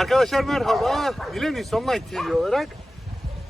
Arkadaşlar merhaba. Millennium Online TV olarak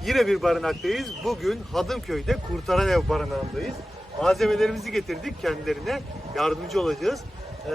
yine bir barınaktayız. Bugün Hadımköy'de Kurtaran Ev Barınağı'ndayız. Malzemelerimizi getirdik kendilerine. Yardımcı olacağız. Ee,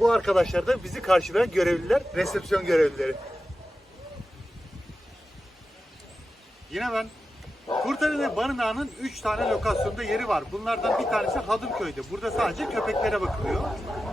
bu arkadaşlar da bizi karşılayan görevliler, resepsiyon görevlileri. Yine ben. Kurtaran Ev Barınağı'nın 3 tane lokasyonda yeri var. Bunlardan bir tanesi Hadımköy'de. Burada sadece köpeklere bakılıyor.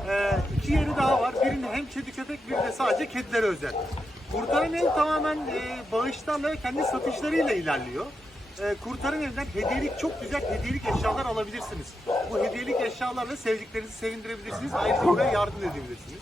Ee, iki yeri daha var. Birinin hem kedi köpek, biri de sadece kedilere özel. Kurtaran Ev tamamen e, bağışlarla ve kendi satışlarıyla ilerliyor. E, Kurtaran Ev'den hediyelik çok güzel hediyelik eşyalar alabilirsiniz. Bu hediyelik eşyalarla sevdiklerinizi sevindirebilirsiniz. Ayrıca buraya yardım edebilirsiniz.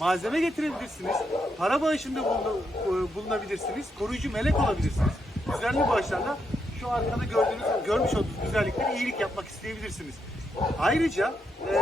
Malzeme getirebilirsiniz. Para bağışında e, bulunabilirsiniz. Koruyucu melek olabilirsiniz. Düzenli bağışlarla şu arkada gördüğünüz, görmüş olduğunuz güzellikleri iyilik yapmak isteyebilirsiniz. Ayrıca e,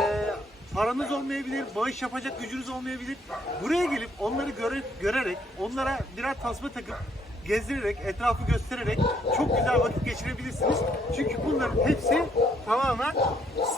paranız olmayabilir, bağış yapacak gücünüz olmayabilir. Buraya gelip onları göre, görerek, onlara birer tasma takıp gezdirerek, etrafı göstererek çok güzel vakit geçirebilirsiniz. Çünkü bunların hepsi tamamen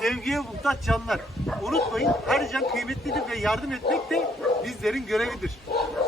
sevgiye muhtaç canlar. Unutmayın her can kıymetlidir ve yardım etmek de bizlerin görevidir.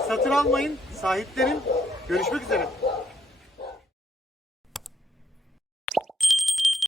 Satın almayın, sahiplenin. Görüşmek üzere.